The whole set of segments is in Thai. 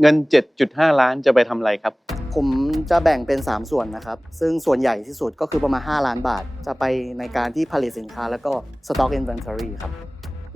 เงิน 7.5 ล้านจะไปทำอะไรครับ ผมจะแบ่งเป็น 3 ส่วนนะครับ ซึ่งส่วนใหญ่ที่สุดก็คือประมาณ 5 ล้านบาท จะไปในการที่ผลิตสินค้าแล้วก็ Stock Inventory ครับ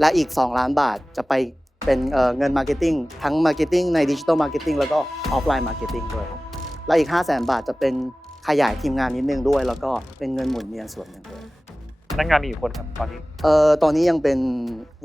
และอีก 2 ล้านบาทจะไปเป็นเอ่อเงิน Marketing ทั้ง Marketing ใน Digital Marketing แล้วก็ Offline Marketing ด้วยครับ และอีก 5 0 0 0 0 0 บาทจะเป็นขยายทีมงานนิดนึงด้วย แล้วก็เป็นเงินหมุนเวียนส่วนหนึ่งด้วยพนักงานมีกี่คนครับตอนนี้ เอ่อตอนนี้ยังเป็น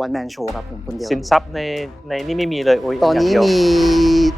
one man show ครับผมคนเดียวสินทรัพย์ในในนี่ไม่มีเลยโอ้ยตอนนี้ย่างเดียวมี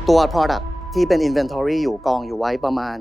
ตัว Product ที่เป็น Inventory อยู่กองอยู่ไว้ประมาณ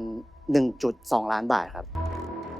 1.2 ล้านบาทครับ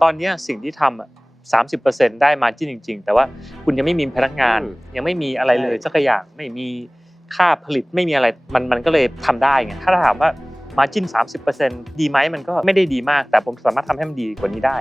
ตอนเนี้ยสิ่งที่ทำอะสามสิบเปอร์เซ็นต์ได้มาจิ้นจริง ๆ แต่ว่าคุณยังไม่มีพนักงาน อืม ยังไม่มีอะไรเลยใช่สักอย่างไม่มีค่าผลิตไม่มีอะไรมันมันก็เลยทำได้ไงถ้าถามว่ามาจิ้นสามสิบเปอร์เซ็นต์ดีไหมมันก็ไม่ได้ดีมาก แต่ผมสามารถทำให้มันดีกว่านี้ได้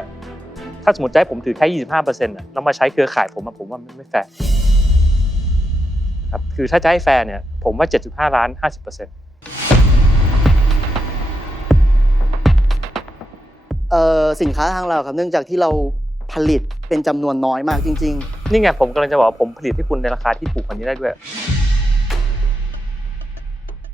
ถ้าสมมติจะให้ผมถือแค่ยี่สิบห้าเปอร์เซ็นต์แล้วมาใช้เครือข่ายผมอะผมว่ามันไม่แฟร์ครับคือถ้าจะให้แฟร์เนี่ยผมว่าเจ็ดจุดห้าล้านห้าสิบเปอร์เซ็นต์ เอ่อสินค้าทางเราครับเนื่องจากที่เราผลิตเป็นจำนวนน้อยมากจริง นี่ไงผมกำลังจะบอกว่าผมผลิตให้คุณในราคาที่ถูกกว่านี้ได้ด้วย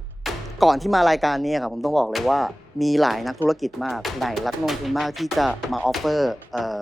ๆ ก่อนที่มารายการนี้ครับผมต้องบอกเลยว่ามีหลายนักธุรกิจมากหลายรักลงทุนมากที่จะมาออฟเฟอร์เอ่อ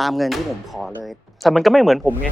ตามเงินที่ผมขอเลย แต่มันก็ไม่เหมือนผมไง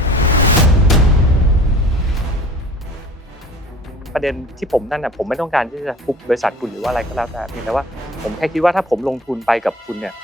ประเด็นที่ผมนั่นน่ะผมไม่ต้องการที่จะทุบบริษัทคุณหรือว่าอะไรก็แล้วแต่เพียงแต่ว่า ผมแค่คิดว่าถ้าผมลงทุนไปกับคุณเนี่ย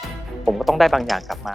ผมก็ต้องได้บางอย่างกลับมา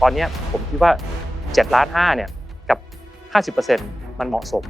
ตอนนี้ผมคิดว่า7ล้าน5เนี่ยกับ 50%มันเหมาะสม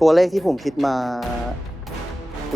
ตัวเลขที่ผมคิดมา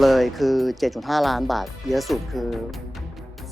เลยคือ 7.5 ล้านบาท เยอะสุดคือ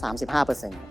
35%ครับ